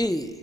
E.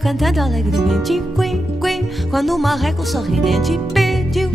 cantando alegremente, quen, quen, quando o marreco sorridente pediu,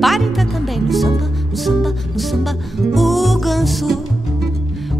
pare tá também no samba, no samba, no samba, o ganso.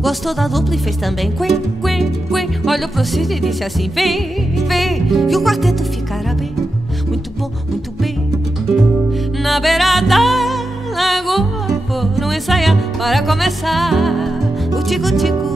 Gostou da dupla e fez também quen, quen, quen, olhou pro Cid e disse assim, vem, vem, que o quarteto ficará bem, muito bom, muito bem. Na beira da lagoa foram ensaiar para começar. O tico-tico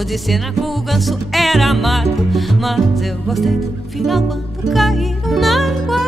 Jogo de cena com o ganso era mato Mas eu gostei do final quando caíram na água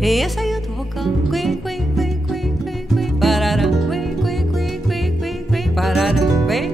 E ensaiando o vocal Quen, quen, quen, quen, quen, quen Parará, quen, quen, quen, quen, quen, quen Parará, quen,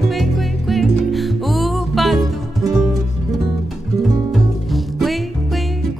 O pato Quen, quen,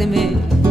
quen,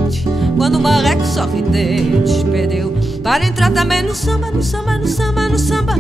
quando o marreco sorridente perdeu Para entrar também no samba, no samba, no samba, no samba.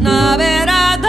Na beirada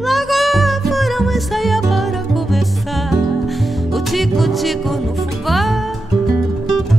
Lagoa foram ensaiar para começar. O tico-tico no fubá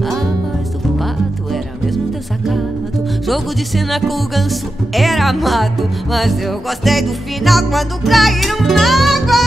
A voz do pato era mesmo desacato. Jogo de cena com o ganso era amado. Mas eu gostei do final quando caíram na água